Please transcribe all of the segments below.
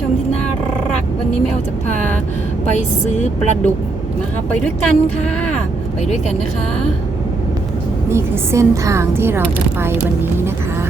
ชมที่น่ารัก วันนี้แม่เอาจะพาไปซื้อปลาดุกนะคะ ไปด้วยกันค่ะ ไปด้วยกันนะคะ นี่คือเส้นทางที่เราจะไปวันนี้นะคะ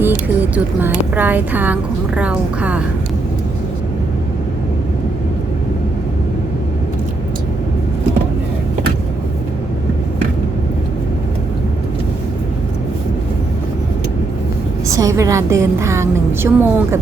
นี่คือจุดหมายปลายทางของเราค่ะ ใช้เวลาเดินทาง 1 ชั่วโมงกับ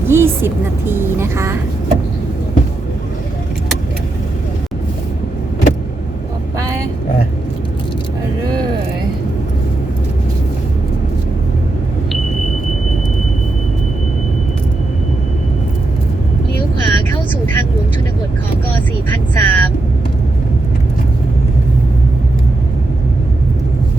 20 นาทีนะคะไปไปไเลยเลี้ยวขวาเข้าสู่ทางหลวงชนบทขอก4 0 0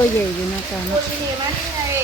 ตัวใหญ่อยู่นะจ๊ะตัวนี้มันเลย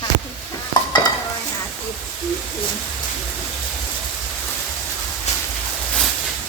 หาสิบห้าร้อยหาสิบสี่สิบ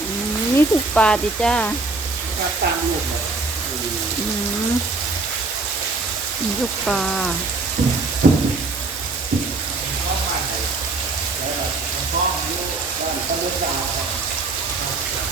อืมนี่ถูกปลาดิจ้าอืมนี่ลูกปลา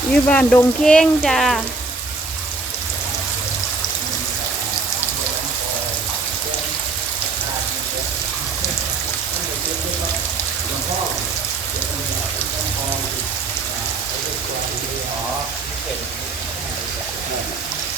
อยู่บ้านดงเค้งจ้า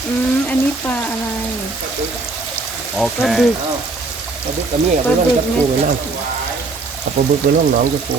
อืม อันนี้ปลาอะไรโอเคปลาบึกปลาบึกกับมีกับไปล่องจับปูไปนั่งเอาปลาบึกไปล่องหนองจับปู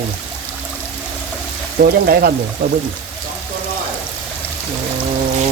ตัวจังไดครับเนี่ยปลาบึกโอ้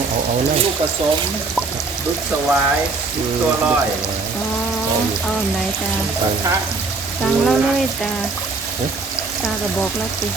เอาเอานั่นลูกผสมบึกสวายตัวลอยอ๋อเอาไหนจ้าคักสั่งเราเลยจ้าตาก็บอกแล้วสิ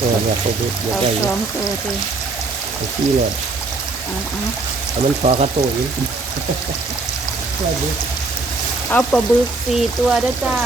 ตัวเนี่ยปลาบึกเดี๋ยวเอาไปสองตัวสิไปขี้เลยเอาเอาเอามันพอกระโตอีกปลาบึกเอาปลาบึกสี่ตัวเด้อจ้า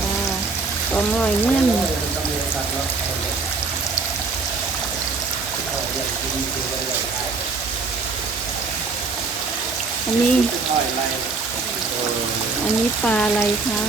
จ้าสองร้อยเงิน อันนี้ อันนี้ปลาอะไรคะ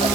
อ๋อ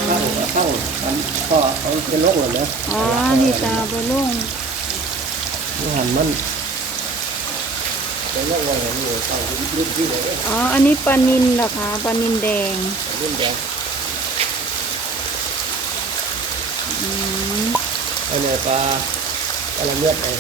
เข้ามันก็เอาเป็นโรคเลยนะอ๋อ นี่ตาบะลุงนี่หันมันเป็นโรคอะไรนี่เข้าลึกที่ไหนอ๋อ อันนี้ปลานินเหรอคะปลานินแดงรุ่นแดงอืมอันนี้ปลา ปลาเลือดไอ้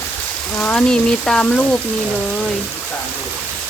อ๋อ นี่มีตามรูปนี่เลย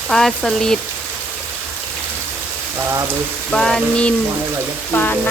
ปลาสลิด ปลาบึกปลานิน ปลาใน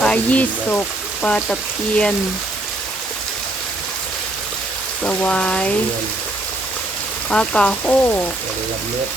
ปลายี่สก ปลาตะเพียน สวาย ปลากาโฮลำเลือด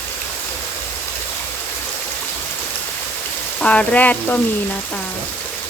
ปลาแรดก็มีนะตา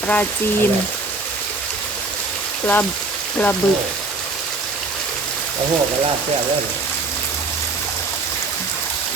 ปลาจีน ปลา ปลาบึกเอาหัวกระลาดแก้วแล้ว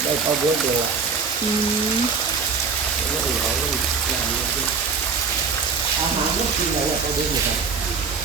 ได้เข้าเยอะเดียวละอืม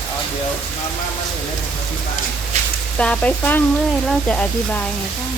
เอาเดี๋ยวมามามาหนึ่งเลยผมอธิบายตาไปฟังเลยเราจะอธิบายให้ฟัง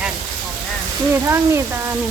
นั่นของน้ำนี่ทางนี้ตานี่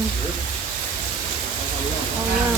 เอางาม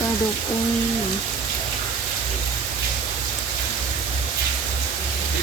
ปลาดุกก็มี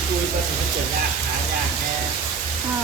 คุยก็ถึงจะยากหายากแน่ค่ะ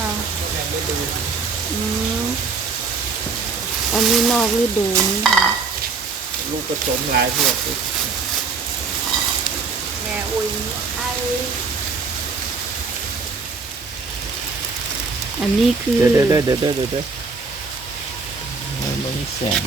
ยังไม่ดูอืมอันนี้นอกฤดูนี่ค่ะลูกผสมหลายพวกแม่อุ้ยไออันนี้คือ เดี๋ยวเดี๋ยวเดี๋ยวเดี๋ยวเดี๋ยวเดี๋ยวมันมีแสง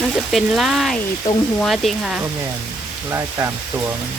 น่าจะเป็นไล่ตรงหัวดิค่ะก็แมนไล่ตามตัวมัน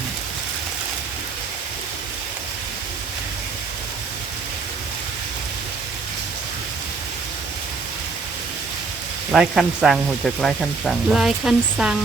ไล่ขั้นสั่งหูจากไล่ขั้นสั่งบ่ลายคันสัง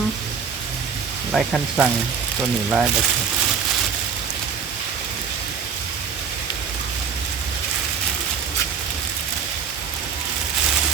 ไล่ขั้นสั่งตัวนี้ไล่แบบ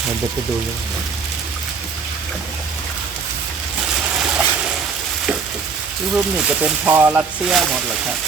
มันจะไปดูยังไง รูปนี่จะเป็นพอรัสเซียหมดเหรอครับ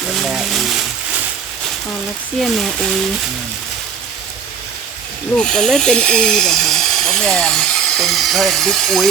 เป็นแม่อีออรัสเซียแม่อุยลูกก็เลยเป็นอุยเหรอคะก็แม่นเป็นเขาเรียกบิ๊กอุย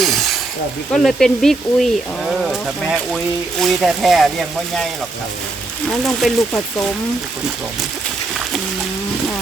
ก็เลยเป็นบิ๊กอุยอ๋อเออถ้าแม่อุยอุยแท้ๆเลี้ยงไม่ใหญ่หรอกครับนั่นต้องเป็นลูกผสมลูกผสมอืมค่ะ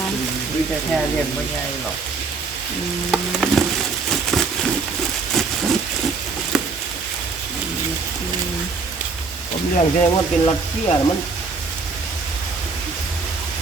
อุยแท้ๆเลี้ยงไม่ใหญ่หรอกอืม ผม เลี้ยงแสดงว่าเป็นรัสเซียน่ะมัน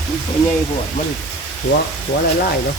มันเป็นไงพวกมันหัวหัวไล่ๆเนาะ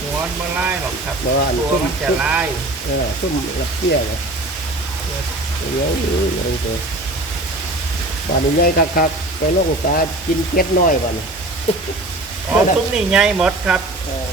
หัวมันไม่ไล่หรอกครับเพราะว่าตัวมันจะไล่เออซุ่มรัสเซียเนาะเดี๋ยวเออเลยตัวบ้านนี้ใหญ่คักๆไปโลกตากินเก็ดน้อยบ้านนี้อ๋อซุ้มนี่ใหญ่หมดครับเออ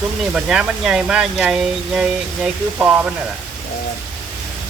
ซุ้มนี่บัญญามันใหญ่มากใหญ่ใหญ่ใหญ่คือพอมันน่ะล่ะเออ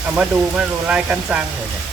เอามาดูมาดูลายคันซังเลยเนี่ย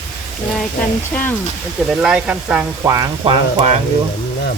ลายคันช่างมันจะเป็นลายคันซังขวางขวางขวางอยู่มันงาม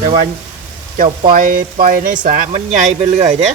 แต่ว่าเจ้าปล่อยปล่อยในสระมันใหญ่ไปเรื่อยเด้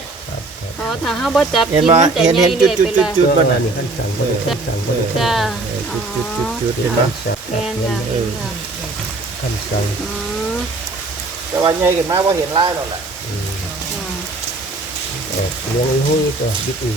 อ๋อถ้าเฮาบ่จับเห็นกินบ่มันจะเห็นใหญ่เห็นจุดจุดจุดจุดจุดนี้ขั้นสั่งเบอร์ขั้นสั่งเบอร์จ้าจุดจุดจุดจุดเห็นไหมแม่นค่ะเอแม่อนค่ะขั้นสั่งอ๋อแต่ว่าใหญ่ขึ้นมาว่าเห็นลายแล้วแหละจ้าเออเลี้ยงอีหุ้ยตัวบิ๊กอี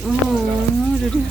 โอ้โหดูดิ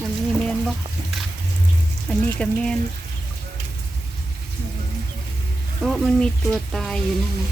อันนี้แมนบ่อันนี้ก็แมนโอ้มันมีตัวตายอยู่นั่นนะ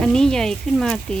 อันนี้ใหญ่ขึ้นมาติ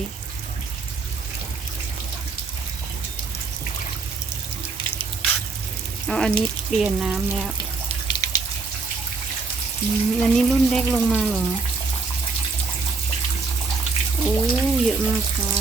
เอาอันนี้เปลี่ยนน้ำแล้วอันนี้รุ่นเล็กลงมาเหรอ โอ้เยอะมากค่ะ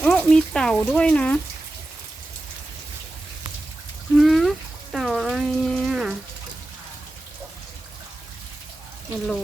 โอ้มีเต่าด้วยนะหืมเต่าอะไรเนี่ยฮัลโหล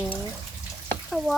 ฮัลโหล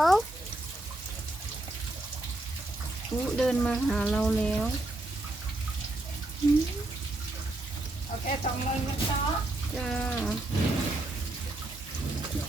อู้เดินมาหาเราแล้วโอเคสองเลยมันต่อจ้า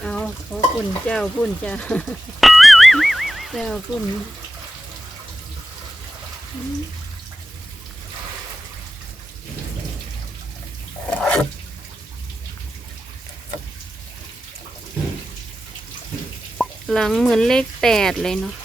เอาขอคุณเจ้าพุ่นจ้า เจ้าพุ่น หลังเหมือนเลขแปดเลยเนาะ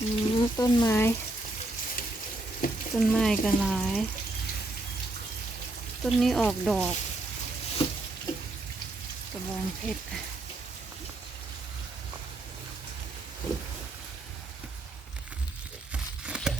อืมต้นไม้ ต้นไม้ก็หลาย ต้นนี้ออกดอก กระบองเพชร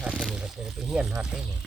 หัดตัวนี้ก็จะเป็นเฮียนหัดได้เนี่ย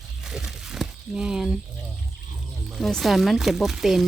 แมน บริษัทมันจะบ่เป็น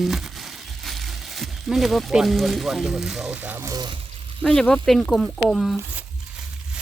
มันจะบ่เป็นอันเขาสามมือมันจะบ่เป็นกลม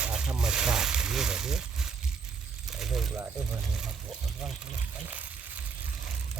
ตาธรรมชาตินี่แบบนี้ไอ้เรื่องละได้เพิ่นครับผมว่างไปไป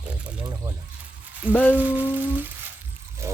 โอ้ปนยังนะคนน่ะบิ้ง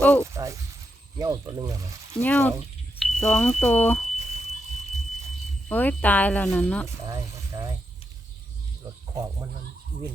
โอ้เงี้ยวตัวนึงอะมันเงี้ยวสองตัวโอ้ยตายแล้วนั่นเนาะตายตาย อกมันมันวิ่น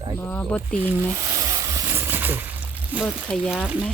ตายบ่จากบ่ตัวตีงไหมบ่ขยับไหม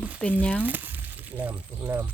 บ่เป็นหยังน้ำทุกน้ำ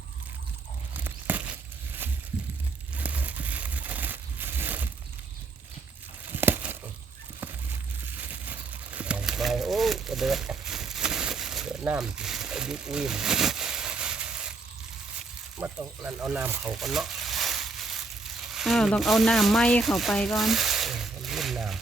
เอาไปโอ้กระเดือดเดือดน้ำไอ้ดิบวิ่นมาต้องนั่นเอาน้ำเขากันเนาะ เออต้องเอาน้ำไหม้เข้าไปก่อนเออมันวิ่นน้ำ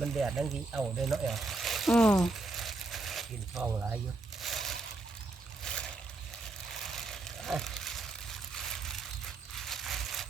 มันแดดนั่งกินเอาได้เนาะเอ๋โอ้กินฟองหลายอยู่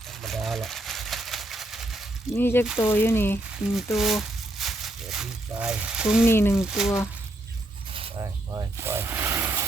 ธรรมดาแหละมีจักตัวอยู่นี่หนึ่งตัวเดี๋ยวที่ไปถุงนี้หนึ่งตัว ไปไปไปเออก็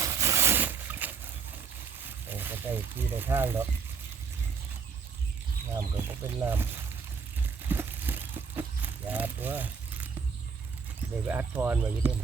ได้ที่ได้ทางดอกน้ำก็เป็นน้ำยาตัวเดี๋ยวไปอัดทอนไว้อยี่ด้วยน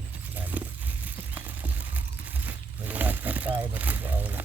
เวลาตัดใต้แบบที่เอาละ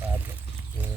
ปลาจะเจอ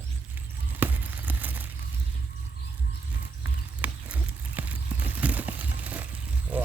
โอ้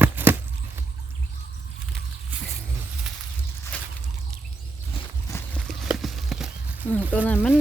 อืม ตัวนั้นมัน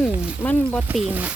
มันบ่ติงอะ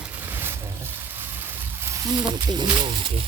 มันบ่ติงโล่งจริง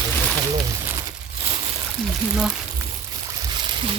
เดี๋ยวจะทำโล่งอืมบ่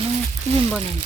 มันขึ้นบ่นั่น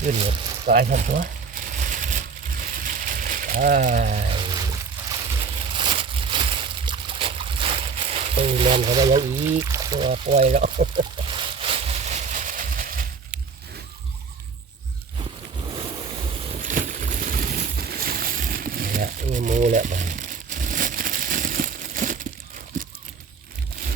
ขึ้นเลยตายทั้งตัวตายตีแลนเขาได้ยังอีกตัวปล่อยแล้วเนี่ยนี่มูแล้วมัน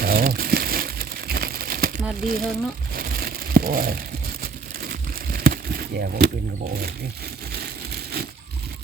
เอา มาดีเฮิ งเนาะโอ้ยแย่บ่เป็นก็บ่โอ้ยนี่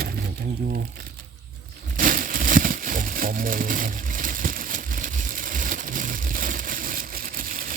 อันนี้ทั้งอยู่กรมประมงครับ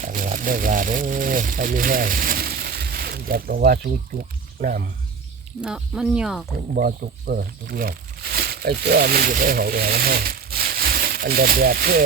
ต่างวัดได้ว่าเด้อใครมีแห้งอยากบอกว่าชูจุกน้เนาะมันหยอกำถึงบ่อจุกเออจุกหยอกไอ้เจ้ามันอยู่ในห้องแอร์ห้องอันแดดแดดเพื่อ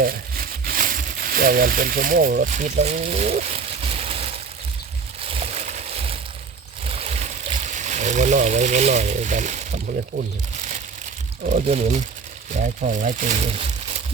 เจ้าวันเป็นชั่วโมงรถติดแล้ว ว้บนนอกไว้บนนอกไอ้ดันทำให้พุ่นอยู่โอ้ยเดี๋ยวนี้ย้ายของย้ายตัว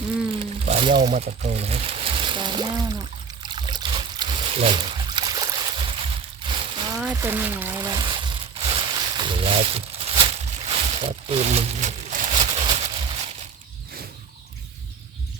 อืมปลาเน่ามาตะเกียงเลาแนวเนาะนั่นอ้าตัวนี้ไงล่ะย้ายสิก็ตื่นมัน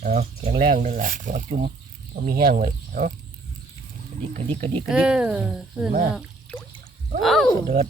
เอาแข็งแรงนั่นแหละหัวจุ่มก็มีแห้งไว้เอากระดิกกระดิกกระดิกกระดิกอขึ้นแล้วเอ้าเดือด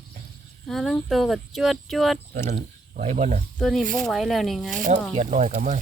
อ่าทั้งตัวก็จวดจวดตัวนั้นไหวบ่น่ะตัวนี้บ่ไหวแล้วนี่ไงเอาพ่อเขียดหน่อยก็มา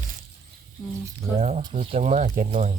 อืมเดี๋ยวคือจังมาเขียดหน่อย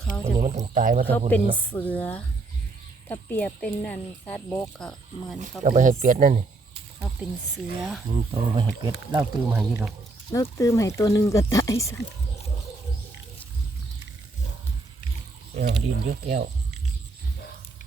เขาอันจะนี้มันต้องตายมาทั้เขางพุ่นเป็นเนาะเสือ ถ้าเปรียบเป็นนันซาดบกอะเหมือนเขาเอาไปให้เป็ดนั่นนี่เขาเป็นเสือ มึงต้องเอาไปให้เป็ดเล่าตื้อมาให้อยี่ดอกแล้วตื้มให้ตัวหนึ่งก็ตายสั่นแก้วดินอยุแก้ว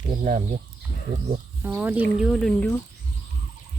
เวียดนามอยุ ยุบอยุอ๋อดินอยูดินอยู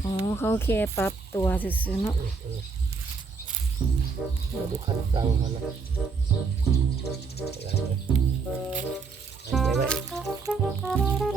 อ๋อเขาแค่ปรับตัวซื่อๆเนาะดูคันสั่งเขานะอะไรเนี่ยเอาไว้